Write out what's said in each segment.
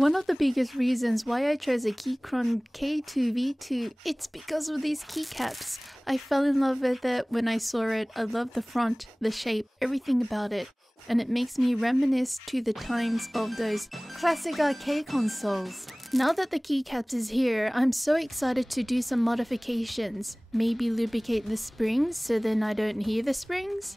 One of the biggest reasons why I chose a Keychron K2V2, it's because of these keycaps. I fell in love with it when I saw it. I love the front, the shape, everything about it. And it makes me reminisce to the times of those classic arcade consoles. Now that the keycaps is here, I'm so excited to do some modifications. Maybe lubricate the springs so then I don't hear the springs?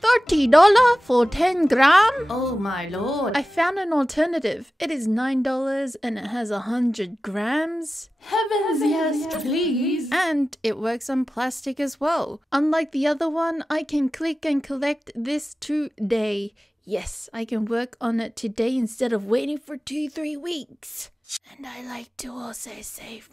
$30 for 10 gram? Oh my lord. I found an alternative. It is $9 and it has 100 grams. Heavens, yes, please. And it works on plastic as well. Unlike the other one, I can click and collect this today. Yes, I can work on it today instead of waiting for two, three weeks. And I like to also save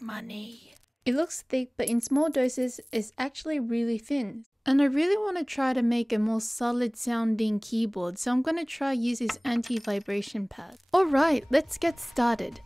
money. It looks thick, but in small doses, it's actually really thin. And I really want to try to make a more solid sounding keyboard, so I'm going to try use this anti-vibration pad. Alright, let's get started.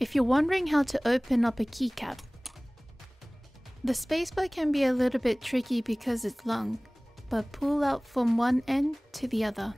If you're wondering how to open up a keycap, the spacebar can be a little bit tricky because it's long, but pull out from one end to the other.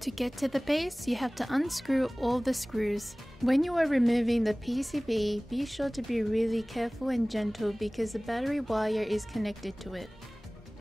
To get to the base, you have to unscrew all the screws. When you are removing the PCB, be sure to be really careful and gentle because the battery wire is connected to it.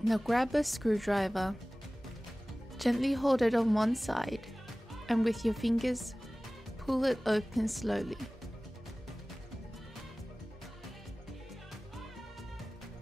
Now grab a screwdriver. Gently hold it on one side and with your fingers, pull it open slowly.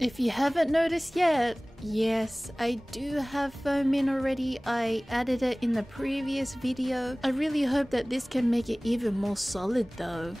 If you haven't noticed yet, yes, I do have foam in already. I added it in the previous video. I really hope that this can make it even more solid though.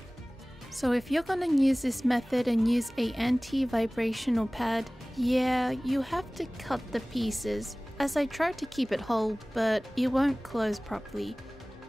So if you're gonna use this method and use a anti-vibrational pad, yeah, you have to cut the pieces as I tried to keep it whole, but it won't close properly.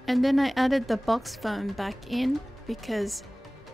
And then I added the box foam back in because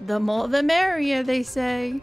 the more the merrier they say.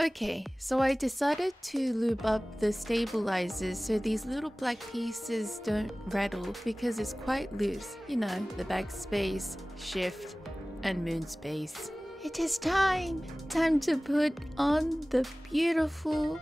Okay, so I decided to lube up the stabilizers so these little black pieces don't rattle because it's quite loose. You know, the backspace, shift, and moon space. It is time! Time to put on the beautiful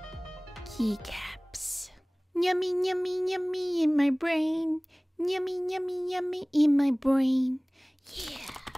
keycaps. Yummy, yummy, yummy in my brain. Yummy, yummy, yummy in my brain. Yeah.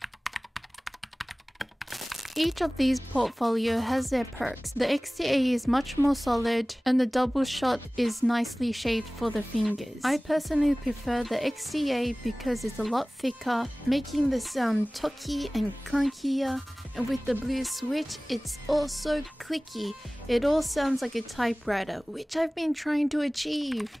Each of these portfolio has their perks. The XDA is much more solid and the double shot is nicely shaped for the fingers. I personally prefer the XDA because it's a lot thicker, making the sound talky and clunkier. And with the blue switch, it's also clicky. It all sounds like a typewriter, which I've been trying to achieve.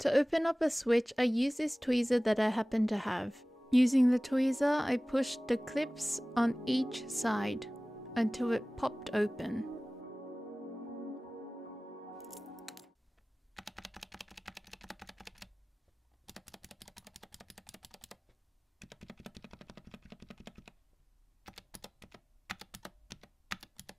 To open up a switch, I use this tweezer that I happen to have. Using the tweezer, I pushed the clips on each side until it popped open.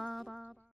Bob.